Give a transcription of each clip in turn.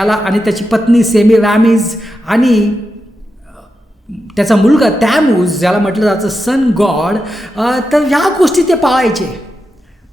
त्याला आणि त्याची पत्नी सेमी रॅमिज आणि त्याचा मुलगा तॅमूज ज्याला म्हटलं जातं सन गॉड तर ह्या गोष्टी ते पाळायचे.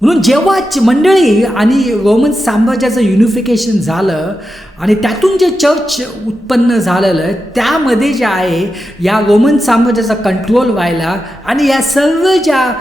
म्हणून जेव्हा मंडळी आणि रोमन साम्राज्याचं युनिफिकेशन झालं आणि त्यातून जे चर्च उत्पन्न झालेलं त्यामध्ये जे आहे या रोमन साम्राज्याचा कंट्रोल व्हायला आणि या सर्व ज्या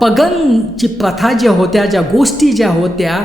पगनची प्रथा ज्या होत्या ज्या गोष्टी ज्या होत्या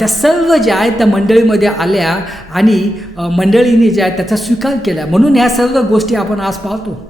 त्या सर्व ज्या आहेत त्या मंडळीमध्ये आल्या आणि मंडळीने ज्या आहेत त्याचा स्वीकार केला. म्हणून या सर्व गोष्टी आपण आज पाहतो.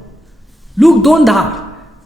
लूक दोन दहा.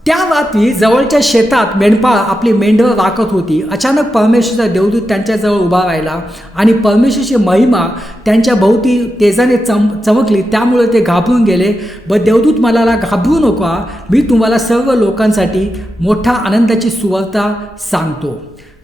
त्या रात्री जवळच्या शेतात मेंढपाळ आपली मेंढरं राखत होती. अचानक परमेश्वरचा देवदूत त्यांच्याजवळ उभा राहिला आणि परमेश्वरची महिमा त्यांच्या भोवती तेजाने चम चमकली. त्यामुळे ते घाबरून गेले. ब देवदूत मलाला घाबरू नका. मी तुम्हाला सर्व लोकांसाठी मोठा आनंदाची सुवार्ता सांगतो.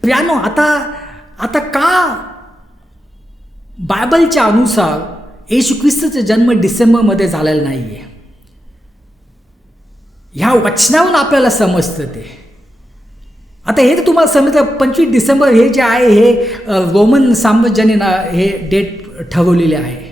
प्रियानो आता आता का बायबलच्या अनुसार येशू ख्रिस्ताचा जन्म डिसेंबरमध्ये झालेला नाही आहे ह्या वचनावरून आपल्याला समजतं ते. आता हे तर तुम्हाला समजलं पंचवीस डिसेंबर हे जे आहे हे रोमन साम्राज्याने ना हे डेट ठरवलेले आहे.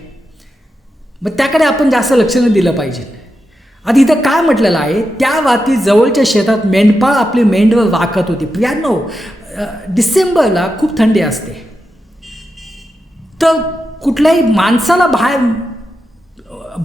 मग त्याकडे आपण जास्त लक्ष न दिलं पाहिजे. आता इथं काय म्हटलेलं आहे त्या रात्री जवळच्या शेतात मेंढपाळ आपली मेंढवर वाकत होती. प्रियानो डिसेंबरला खूप थंडी असते. तर कुठल्याही माणसाला बाहेर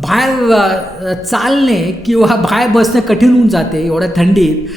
बाहेर चालणे किंवा बाहेर बसणे कठीण होऊन जाते एवढ्या थंडीत.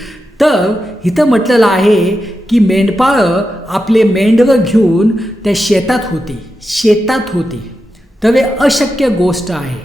तर इथं म्हटलेलं आहे की मेंढपाळं आपले मेंढरं घेऊन त्या शेतात होती शेतात होती. तर हे अशक्य गोष्ट आहे.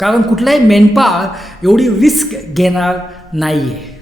कारण कुठलाही मेंढपाळ एवढी रिस्क घेणार नाही आहे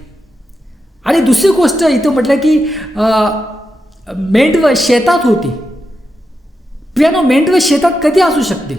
आणि दुसरी गोष्ट इथं म्हटलं की मेंढवं शेतात होती. प्रियानो मेंढवं शेतात कधी असू शकतील?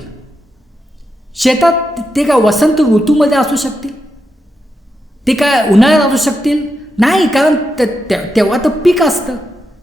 शेतात ते काय वसंत ऋतूमध्ये असू शकतील? ते काय उन्हाळ्यात असू शकतील? नाही कारण ते- तेव्हा तर पीक असतं.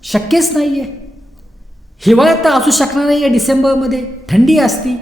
शक्यच नाही आहे हिवाळ्यात तर असू शकणार नाही आहे डिसेंबरमध्ये. थंडी असती.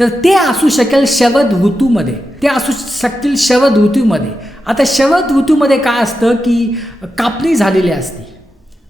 तर ते असू शकेल शरद ऋतूमध्ये. ते असू शकतील शरद ऋतूमध्ये. आता शरद ऋतूमध्ये काय असतं की कापणी झालेली असते.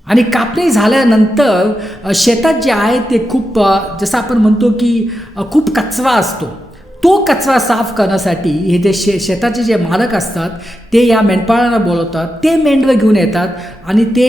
आणि कापणी झाल्यानंतर शेतात जे आहे ते खूप जसं आपण म्हणतो की खूप कचरा असतो. तो कचरा साफ करण्यासाठी हे जे शे शेताचे जे मालक असतात ते या मेंढपाळांना बोलवतात ते मेंढवं घेऊन येतात आणि ते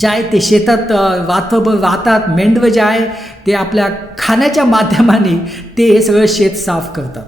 जे आहे ते शेतात अ, रात्रभर राहतात मेंढवं जे आहे ते आपल्या खाण्याच्या माध्यमाने ते हे सगळं शेत साफ करतात.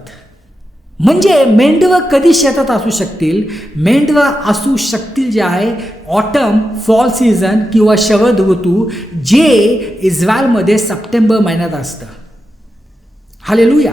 म्हणजे मेंढवं कधी शेतात असू शकतील? मेंढवं असू शकतील जे आहे ऑटम फॉल सीझन किंवा शरद ऋतू जे इस्रायलमध्ये सप्टेंबर महिन्यात असतं. हालेलुया.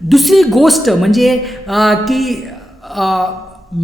दुसरी गोष्ट म्हणजे की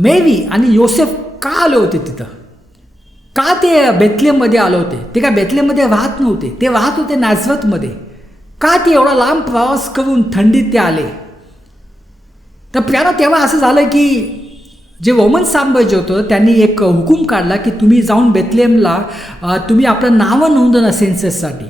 मेवी आणि योसेफ का आले होते तिथं? का ते बेथलेममध्ये आले होते? ते काय बेथलेममध्ये राहत नव्हते? ते राहत होते नाजवतमध्ये का ते एवढा लांब प्रवास करून थंडीत ते आले? तर प्यारा तेव्हा असं झालं की जे वमन साम्राज्य होतं त्यांनी एक हुकूम काढला की तुम्ही जाऊन बेथलेमला तुम्ही आपलं नावं नोंदणं सेन्सससाठी.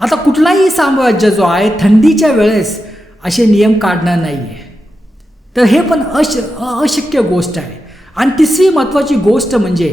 आता कुठलाही साम्राज्य जो आहे थंडीच्या वेळेस असे नियम काढणार नाही आहे तर हे पण अश अशक्य गोष्ट आहे. आणि तिसरी महत्त्वाची गोष्ट म्हणजे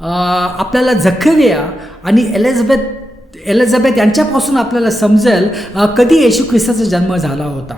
आपल्याला झखरिया आणि एलिझाबेथ एलिझाबेथ यांच्यापासून आपल्याला समजेल कधी येशू ख्रिस्ताचा जन्म झाला होता.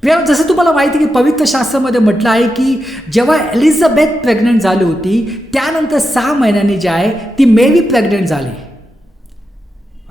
प्रिया जसं तुम्हाला माहिती आहे की पवित्र शास्त्रामध्ये म्हटलं आहे की जेव्हा एलिझाबेथ प्रेग्नंट झाली होती त्यानंतर सहा महिन्यांनी जी आहे ती मेवी प्रेग्नंट झाली.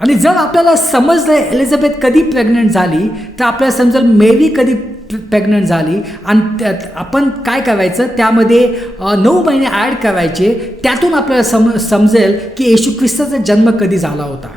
आणि जर आपल्याला समजलं एलिझाबेथ कधी प्रेग्नंट झाली तर आपल्याला समजेल मेरी कधी प्रेग्नंट झाली आणि आपण काय करायचं त्यामध्ये नऊ महिने ॲड करायचे त्यातून आपल्याला सम समजेल की येशू ख्रिस्ताचा जन्म कधी झाला होता.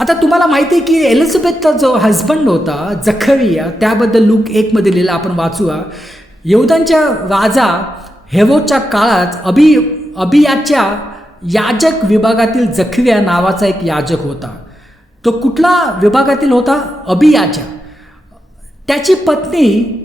आता तुम्हाला माहिती आहे की एलिझाबेथचा जो हजबंड होता जखरिया त्याबद्दल लूक एकमध्ये लिहिलं आपण वाचूया. यहुदांच्या राजा हेवोच्या काळात अभि अभियाच्या याजक विभागातील जखव्या नावाचा एक याजक होता. तो कुठला विभागातील होता? अभियाजक. त्याची पत्नी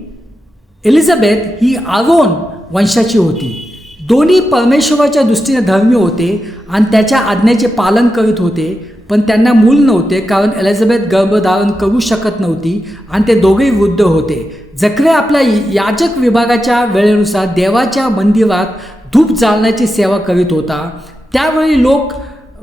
एलिझाबेथ ही आरोन वंशाची होती. दोन्ही परमेश्वराच्या दृष्टीने धर्मी होते आणि त्याच्या आज्ञेचे पालन करीत होते पण त्यांना मूल नव्हते कारण एलिझाबेथ गर्भधारण करू शकत नव्हती आणि ते दोघेही वृद्ध होते. जखरे आपल्या याजक विभागाच्या वेळेनुसार देवाच्या मंदिरात धूप जाळण्याची सेवा करीत होता. त्यावेळी लोक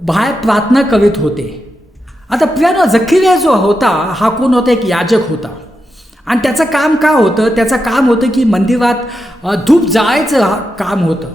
बाहेर प्रार्थना करीत होते. आता प्रियानो झखिरिया जो होता हा कोण होता? एक याजक होता. आणि त्याचं काम का होतं? त्याचं काम होतं की मंदिरात धूप जाळायचं काम होतं.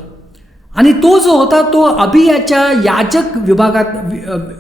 आणि तो जो होता तो अभियाच्या याजक विभागात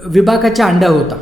विभागाच्या अंडर होता.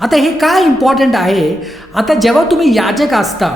आता हे काय इम्पॉर्टंट आहे? आता जेव्हा तुम्ही याजक असता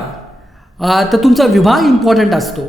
तर तुमचा विभाग इम्पॉर्टंट असतो.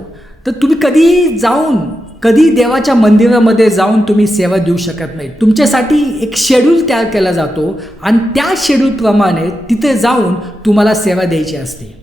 तर तुम्ही कधी जाऊन कधी देवाच्या मंदिरामध्ये जाऊन तुम्ही सेवा देऊ शकत नाही. तुमच्यासाठी एक शेड्यूल तयार केला जातो आणि त्या शेड्यूलप्रमाणे तिथे जाऊन तुम्हाला सेवा द्यायची असते.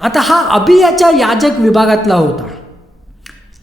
आता हा अभियाच्या याजक विभागातला होता.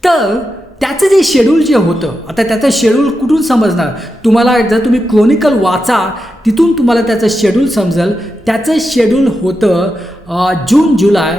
तर त्याचं जे शेड्यूल जे होतं आता त्याचं शेड्यूल कुठून समजणार? तुम्हाला जर तुम्ही क्रोनिकल वाचा तिथून तुम्हाला त्याचं शेड्यूल समजेल. त्याचं शेड्यूल होतं जून जुलै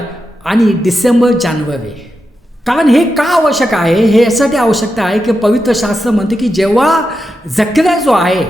आणि डिसेंबर जानेवारी. कारण हे का आवश्यक आहे? हे यासाठी आवश्यकता आहे की पवित्र शास्त्र म्हणते की जेव्हा जकऱ्या जो आहे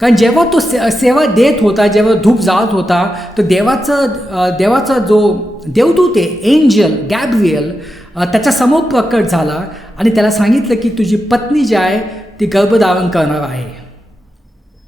कारण जेव्हा तो से सेवा देत होता जेव्हा धूप जाळत होता तर देवाचं देवाचा जो देवदूत आहे एंजल गॅब्रियल त्याच्यासमोर प्रकट झाला आणि त्याला सांगितलं की तुझी पत्नी जी आहे ती गर्भधारण करणार आहे.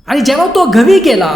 आणि जेव्हा तो घरी गेला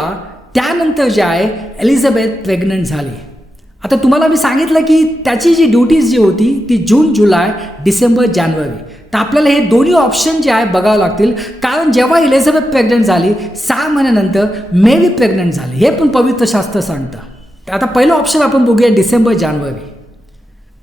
त्यानंतर जे आहे एलिझाबेथ प्रेग्नंट झाली. आता तुम्हाला मी सांगितलं की त्याची जी ड्युटीज जी होती ती जून जुलै डिसेंबर जानेवारी. तर आपल्याला हे दोन्ही ऑप्शन जे आहे बघावं लागतील. कारण जेव्हा इलिझाबेथ प्रेग्नंट झाली सहा महिन्यानंतर मेरी प्रेग्नंट झाली. हे पण पवित्र शास्त्र सांगतं. आता पहिलं ऑप्शन आपण बघूया डिसेंबर जानेवारी.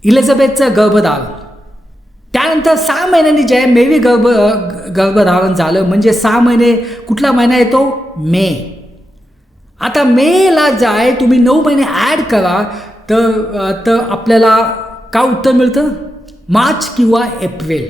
इलिझाबेथचं गर्भधारण. त्यानंतर सहा महिन्यांनी जे आहे मेवी गर्भ गर्भधारण झालं. म्हणजे सहा महिने कुठला महिना येतो? मे. आता मेला जाय तुम्ही नऊ महिने ॲड करा. तर तर आपल्याला काय उत्तर मिळतं? मार्च किंवा एप्रिल.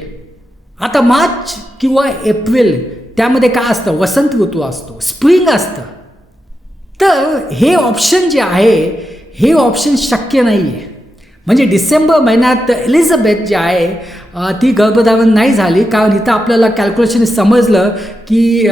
आता मार्च किंवा एप्रिल त्यामध्ये काय असतं? वसंत ऋतू असतो स्प्रिंग असतं. तर हे ऑप्शन जे आहे हे ऑप्शन शक्य नाही आहे म्हणजे डिसेंबर महिन्यात एलिझाबेथ जे आहे ती गर्भधारण नाही झाली. कारण इथं आपल्याला कॅल्क्युलेशन समजलं की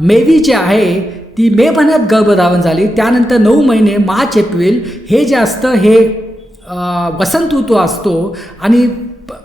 मेवी जी आहे ती मे महिन्यात गर्भधारण झाली. त्यानंतर नऊ महिने मार्च एप्रिल हे जे असतं हे वसंत ऋतू असतो. आणि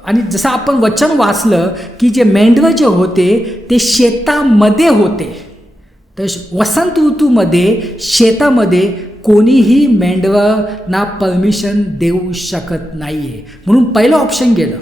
आणि जसं आपण वचन वाचलं की जे मेंढवं जे होते ते शेतामध्ये होते. तर वसंत ऋतूमध्ये शेतामध्ये कोणीही मेंढवांना परमिशन देऊ शकत नाही आहे म्हणून पहिलं ऑप्शन गेलं.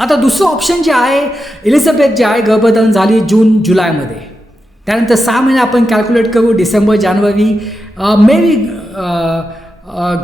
आता दुसरं ऑप्शन जे आहे एलिझाबेथ जे आहे गर्भधारण झाली जून जुलैमध्ये. त्यानंतर सहा महिने आपण कॅल्क्युलेट करू डिसेंबर जानेवारी मे बी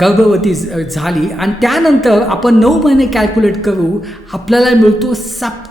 गर्भवती झाली. आणि त्यानंतर आपण नऊ महिने कॅल्क्युलेट करू आपल्याला मिळतो सप